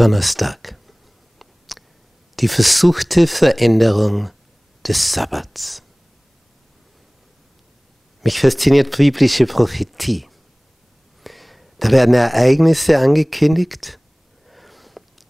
Donnerstag. Die versuchte Veränderung des Sabbats. Mich fasziniert biblische Prophetie. Da werden Ereignisse angekündigt.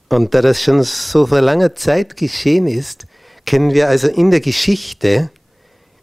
Und da das schon so vor langer Zeit geschehen ist, können wir also in der Geschichte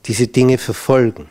diese Dinge verfolgen.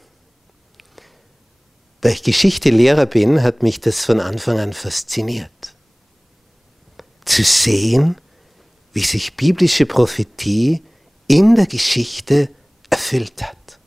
Da ich Geschichtelehrer bin, hat mich das von Anfang an fasziniert. Zu sehen, wie sich biblische Prophetie in der Geschichte erfüllt hat.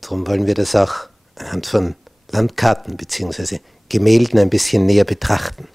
Darum wollen wir das auch anhand von Landkarten bzw. Gemälden ein bisschen näher betrachten.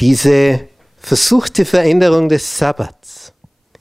Diese versuchte Veränderung des Sabbats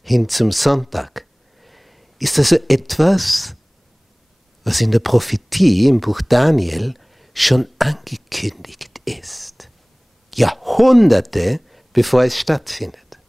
hin zum Sonntag ist also etwas, was in der Prophetie im Buch Daniel schon angekündigt ist. Jahrhunderte bevor es stattfindet.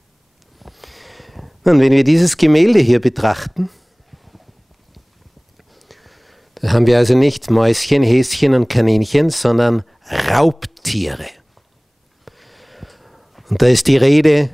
Nun, wenn wir dieses Gemälde hier betrachten, dann haben wir also nicht Mäuschen, Häschen und Kaninchen, sondern Raubtiere. Und da ist die Rede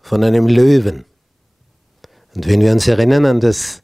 von einem Löwen. Und wenn wir uns erinnern an das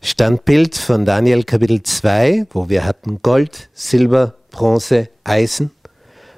Standbild von Daniel Kapitel 2, wo wir hatten Gold, Silber, Bronze, Eisen,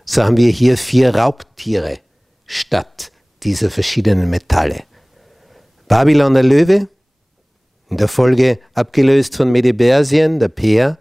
so haben wir hier vier Raubtiere statt dieser verschiedenen Metalle. Babylon der Löwe, in der Folge abgelöst von Medebersien, der Peer,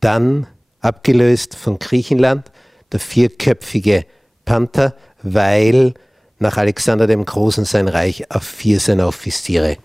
dann abgelöst von Griechenland, der vierköpfige Panther, weil nach Alexander dem Großen sein Reich auf vier seiner Offiziere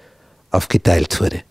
aufgeteilt wurde.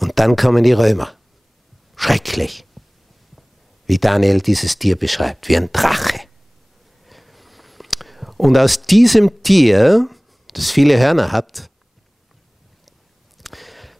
Und dann kommen die Römer. Schrecklich, wie Daniel dieses Tier beschreibt, wie ein Drache. Und aus diesem Tier, das viele Hörner hat,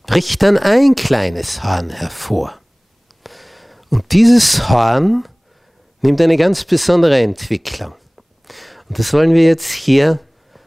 bricht dann ein kleines Horn hervor. Und dieses Horn nimmt eine ganz besondere Entwicklung. Und das wollen wir jetzt hier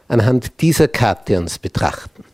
anhand dieser Karte uns betrachten.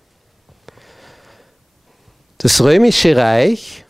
Das römische Reich,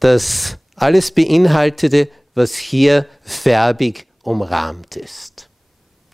das alles beinhaltete, was hier färbig umrahmt ist.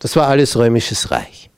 Das war alles römisches Reich.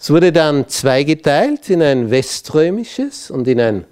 Es wurde dann zweigeteilt in ein weströmisches und in ein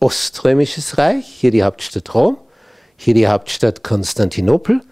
oströmisches Reich. Hier die Hauptstadt Rom, hier die Hauptstadt Konstantinopel,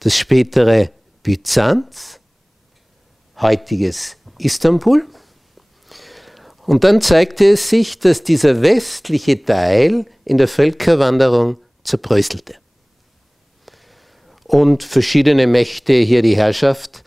das spätere Byzanz, heutiges Istanbul. Und dann zeigte es sich, dass dieser westliche Teil in der Völkerwanderung zerbröselte. Und verschiedene Mächte hier die Herrschaft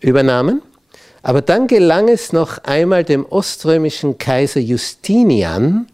übernahmen. Aber dann gelang es noch einmal dem oströmischen Kaiser Justinian,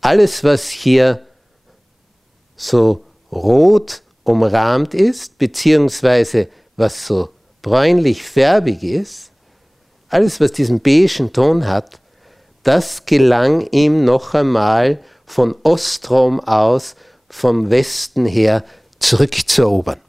alles, was hier so rot umrahmt ist, beziehungsweise was so bräunlich-färbig ist, alles, was diesen beigen Ton hat, das gelang ihm noch einmal von Ostrom aus, vom Westen her zurückzuerobern.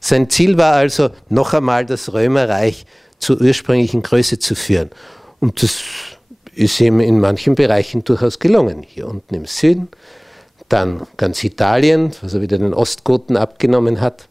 Sein Ziel war also, noch einmal das Römerreich zur ursprünglichen Größe zu führen. Und das ist ihm in manchen Bereichen durchaus gelungen. Hier unten im Süden, dann ganz Italien, was er wieder den Ostgoten abgenommen hat.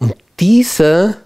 Und dieser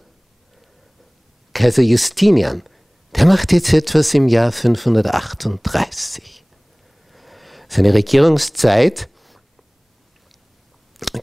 Kaiser Justinian, der macht jetzt etwas im Jahr 538. Seine Regierungszeit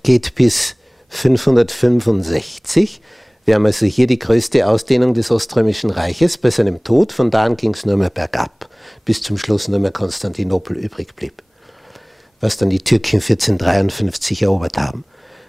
geht bis 565. Wir haben also hier die größte Ausdehnung des Oströmischen Reiches. Bei seinem Tod, von da an ging es nur mehr bergab, bis zum Schluss nur mehr Konstantinopel übrig blieb, was dann die Türken 1453 erobert haben.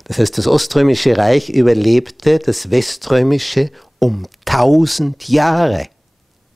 Das heißt, das Oströmische Reich überlebte das Weströmische um 1000 Jahre.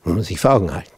Muss man sich vor Augen halten.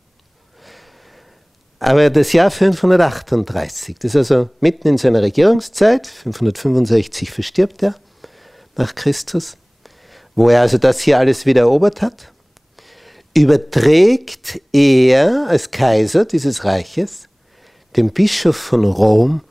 Aber das Jahr 538, das ist also mitten in seiner Regierungszeit, 565 verstirbt er nach Christus, wo er also das hier alles wieder erobert hat, überträgt er als Kaiser dieses Reiches dem Bischof von Rom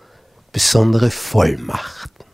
besondere Vollmachten.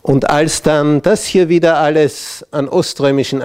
Und als dann das hier wieder alles an oströmischen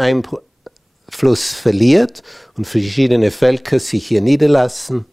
Einfluss verliert und verschiedene Völker sich hier niederlassen,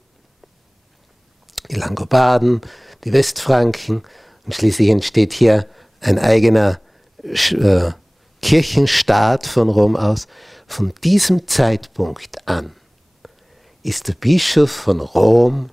die Langobarden, die Westfranken und schließlich entsteht hier ein eigener äh, Kirchenstaat von Rom aus, von diesem Zeitpunkt an ist der Bischof von Rom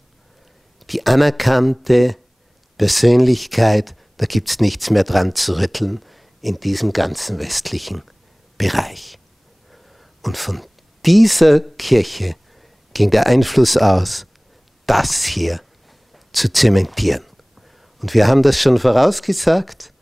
die anerkannte Persönlichkeit, da gibt es nichts mehr dran zu rütteln in diesem ganzen westlichen Bereich. Und von dieser Kirche ging der Einfluss aus, das hier zu zementieren. Und wir haben das schon vorausgesagt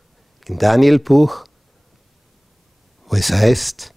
im Daniel-Buch, wo es heißt,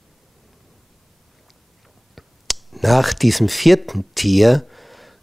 nach diesem vierten Tier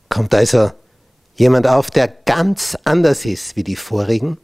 kommt also jemand auf, der ganz anders ist wie die vorigen.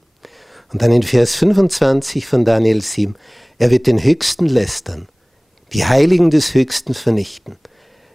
Und dann in Vers 25 von Daniel 7, er wird den Höchsten lästern, die Heiligen des Höchsten vernichten,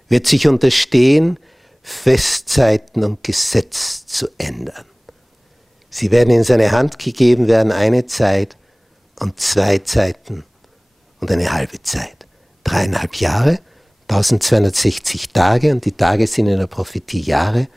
wird sich unterstehen, Festzeiten und Gesetz zu ändern. Sie werden in seine Hand gegeben werden, eine Zeit und zwei Zeiten und eine halbe Zeit. Dreieinhalb Jahre, 1260 Tage und die Tage sind in der Prophetie Jahre.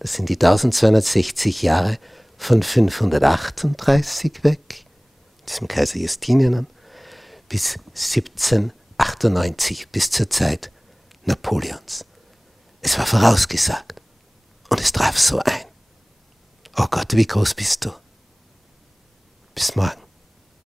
Das sind die 1260 Jahre von 538 weg, diesem Kaiser Justinian, bis 1700. 1898 bis zur Zeit Napoleons. Es war vorausgesagt und es traf so ein. Oh Gott, wie groß bist du? Bis morgen.